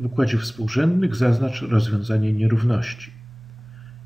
W układzie współrzędnych zaznacz rozwiązanie nierówności.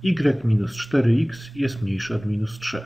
y minus 4x jest mniejsze od minus 3.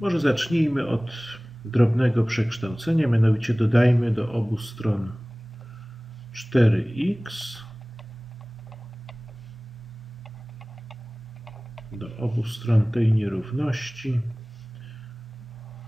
Może zacznijmy od drobnego przekształcenia, mianowicie dodajmy do obu stron 4x do obu stron tej nierówności.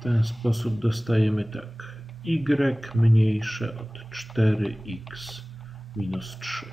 W ten sposób dostajemy tak y mniejsze od 4x minus 3.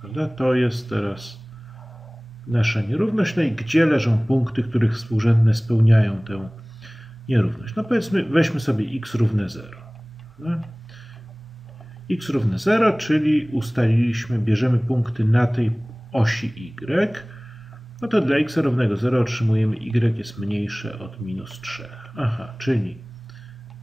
Prawda? To jest teraz nasza nierówność. No i gdzie leżą punkty, których współrzędne spełniają tę nierówność? No powiedzmy, weźmy sobie x równe 0. Prawda? x równe 0, czyli ustaliliśmy, bierzemy punkty na tej osi y, no to dla x równego 0 otrzymujemy y jest mniejsze od minus 3. Aha, czyli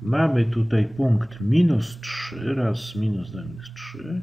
mamy tutaj punkt minus 3, raz minus na minus 3.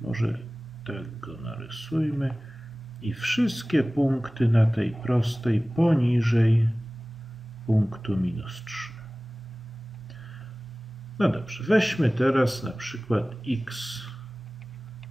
Może tego narysujmy. I wszystkie punkty na tej prostej poniżej punktu minus 3. No dobrze, weźmy teraz na przykład x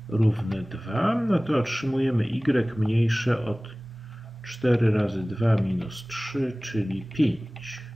równe 2, no to otrzymujemy y mniejsze od 4 razy 2 minus 3, czyli 5.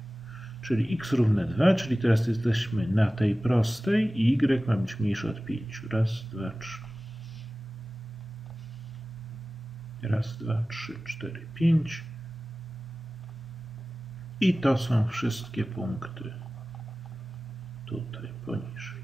Czyli x równe 2, czyli teraz jesteśmy na tej prostej i y ma być mniejsze od 5. Raz, dwa, trzy. Raz, dwa, trzy, cztery, pięć. I to są wszystkie punkty tutaj poniżej.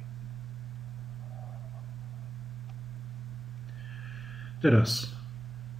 Teraz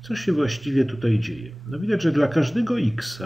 co się właściwie tutaj dzieje? No widać, że dla każdego x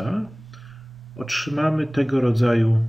otrzymamy tego rodzaju,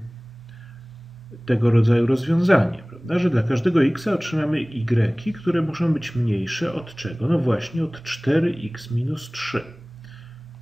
tego rodzaju rozwiązanie, prawda? Że dla każdego x otrzymamy y, które muszą być mniejsze od czego? No właśnie od 4x minus 3.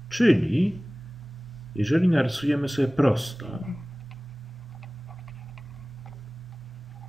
Czyli jeżeli narysujemy sobie prostą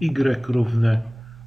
y równe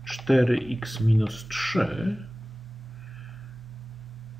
4x minus 3,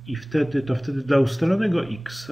i wtedy to wtedy dla ustalonego x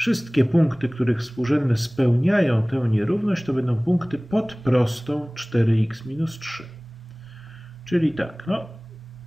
wszystkie punkty, których współrzędne spełniają tę nierówność, to będą punkty pod prostą 4x minus 3. Czyli tak, no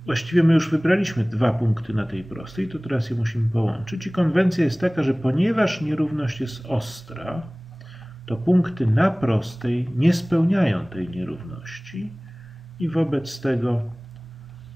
właściwie my już wybraliśmy dwa punkty na tej prostej, to teraz je musimy połączyć. I konwencja jest taka, że ponieważ nierówność jest ostra, to punkty na prostej nie spełniają tej nierówności i wobec tego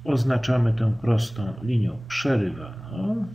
oznaczamy tę prostą linią przerywaną,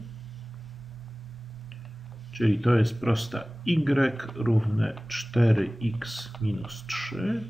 czyli to jest prosta y równe 4x minus 3.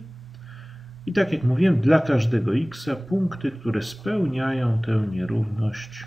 I tak jak mówiłem, dla każdego x punkty, które spełniają tę nierówność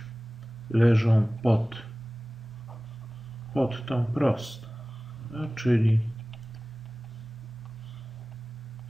leżą pod, pod tą prostą, no, czyli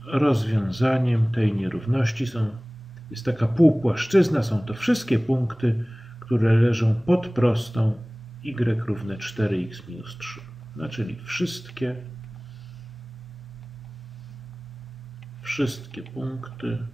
rozwiązaniem tej nierówności są jest taka półpłaszczyzna, są to wszystkie punkty, które leżą pod prostą y równe 4x minus 3. No, czyli wszystkie, wszystkie punkty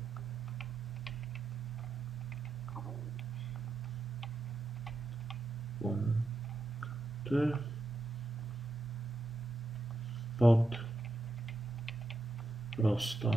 punkty pod prostą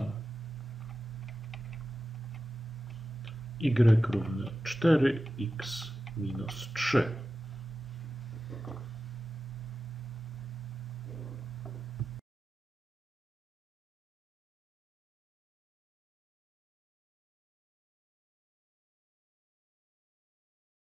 y równe 4x minus 3.